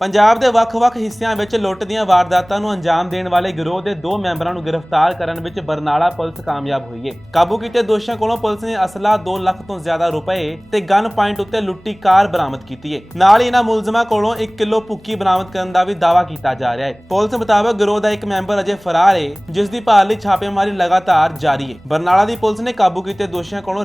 ਪੰਜਾਬ ਦੇ ਵੱਖ-ਵੱਖ ਹਿੱਸਿਆਂ ਵਿੱਚ ਲੁੱਟ ਦੀਆਂ ਵਾਰਦਾਤਾਂ ਨੂੰ ਅੰਜਾਮ ਦੇਣ ਵਾਲੇ ਗਿਰੋਹ ਦੇ ਦੋ ਮੈਂਬਰਾਂ ਨੂੰ ਗ੍ਰਿਫਤਾਰ ਕਰਨ ਵਿੱਚ ਬਰਨਾਲਾ ਪੁਲਿਸ ਕਾਮਯਾਬ ਹੋਈ ਹੈ ਕਾਬੂ ਕੀਤੇ ਦੋਸ਼ੀਆਂ ਕੋਲੋਂ ਪੁਲਿਸ ਨੇ ਅਸਲਾ 2 ਲੱਖ ਤੋਂ ਜ਼ਿਆਦਾ ਰੁਪਏ ਤੇ ਗਨ ਪੁਆਇੰਟ ਉੱਤੇ ਲੁੱਟੀ ਕਾਰ ਬਰਾਮਦ ਕੀਤੀ ਹੈ ਨਾਲ ਹੀ ਇਹਨਾਂ ਮੁਲਜ਼ਮਾਂ ਕੋਲੋਂ 1 ਕਿਲੋ ਭੁੱਕੀ ਬਰਾਮਦ ਕਰਨ ਦਾ ਵੀ ਦਾਅਵਾ ਕੀਤਾ ਜਾ ਰਿਹਾ ਹੈ ਪੁਲਿਸ ਮੁਤਾਬਕ ਗਿਰੋਹ ਦਾ ਇੱਕ ਮੈਂਬਰ ਅਜੇ ਫਰਾਰ ਹੈ ਜਿਸ ਦੀ ਭਾਲ ਲਈ ਛਾਪੇਮਾਰੀ ਲਗਾਤਾਰ ਜਾਰੀ ਹੈ ਬਰਨਾਲਾ ਦੀ ਪੁਲਿਸ ਨੇ ਕਾਬੂ ਕੀਤੇ ਦੋਸ਼ੀਆਂ ਕੋਲੋਂ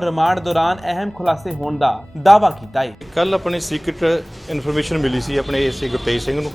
ਰਿਮਾਂਡ ਦੌਰਾਨ ਅਹਿਮ ਖੁਲਾਸੇ ਹੋਣ ਦਾ ਦਾਅਵਾ ਕੀਤਾ ਹੈ ਕੱਲ ਆਪਣੀ ਸੀਕ੍ਰੀਟ ਇਨਫੋਰਮੇਸ਼ਨ ਮਿਲੀ ਸੀ, ਆਪਣੇ ਏਸੀ ਤੇਜ ਸਿੰਘ ਨੂੰ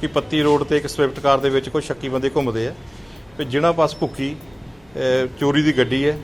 ਕਿ ਪੱਤੀ ਰੋਡ ਤੇ ਇੱਕ ਸਵਿਫਟ ਕਾਰ ਦੇ ਵਿੱਚ ਕੋਈ ਸ਼ੱਕੀ ਬੰਦੇ ਘੁੰਮਦੇ ਆ ਤੇ ਜਿਨ੍ਹਾਂ ਪਾਸ ਭੁੱਕੀ ਚੋਰੀ ਦੀ ਗੱਡੀ ਹੈ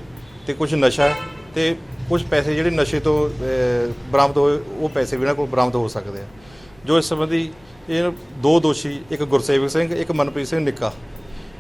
ਤੇ ਕੁਝ ਨਸ਼ਾ ਹੈ ਤੇ ਕੁਝ ਪੈਸੇ ਜਿਹੜੇ ਨਸ਼ੇ ਤੋਂ ਬਰਾਮਦ ਹੋਏ, ਉਹ ਪੈਸੇ ਵੀ ਇਹਨਾਂ ਕੋਲ ਬਰਾਮਦ ਹੋ ਸਕਦੇ ਆ। ਜੋ ਇਸ ਸੰਬੰਧੀ ਇਹ ਦੋ ਦੋਸ਼ੀ, ਇੱਕ ਗੁਰਸੇਵਕ ਸਿੰਘ, ਇੱਕ ਮਨਪ੍ਰੀਤ ਸਿੰਘ ਨਿੱਕਾ,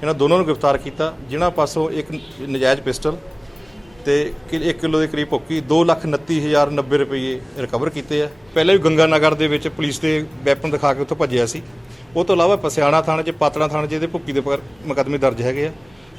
ਇਹਨਾਂ ਦੋਨਾਂ ਨੂੰ ਗ੍ਰਿਫਤਾਰ ਕੀਤਾ, ਜਿਨ੍ਹਾਂ ਪਾਸੋਂ ਇੱਕ ਨਜਾਇਜ਼ ਪਿਸਟਲ ਤੇ 1 ਕਿਲੋ ਦੇ ਕਰੀਬ ਭੁੱਕੀ 229090 ਰੁਪਏ ਰਿਕਵਰ ਕੀਤੇ ਆ। ਪਹਿਲਾਂ ਵੀ ਗੰਗਾ ਨਗਰ ਦੇ ਵਿੱਚ ਪੁਲਿਸ ਦੇ ਵੈਪਨ ਦਿਖਾ ਕੇ ਉੱਥੋਂ ਭੱਜਿਆ ਸੀ। ਉਹ ਤੋਂ ਇਲਾਵਾ ਪਸਿਆਣਾ ਥਾਣੇ 'ਚ, ਪਾਤੜਾ ਥਾਣੇ 'ਚ ਇਹਦੇ ਭੁੱਕੀ ਦੇ ਪਰ ਮੁਕੱਦਮੇ ਦਰਜ ਹੈਗੇ ਆ।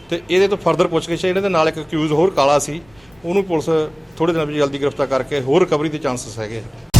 ਤੇ ਇਹਦੇ ਤੋਂ ਫਰਦਰ ਪੁੱਛਗਿੱਛ ਇਹਨਾਂ ਦੇ ਨਾਲ ਇੱਕ ਅਕਿਊਜ਼ ਹੋਰ ਕਾਲਾ ਸੀ। ਉਹਨੂੰ ਪੁਲਿਸ ਥੋੜੇ ਦਿਨਾਂ ਵਿੱਚ ਜਲਦੀ ਗ੍ਰਿਫਤਾਰ ਕਰਕੇ ਹੋਰ ਰਿਕਵਰੀ ਦੇ ਚਾਂਸਸ ਹੈਗੇ ਆ।